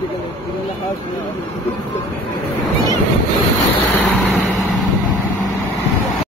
تقول يعني.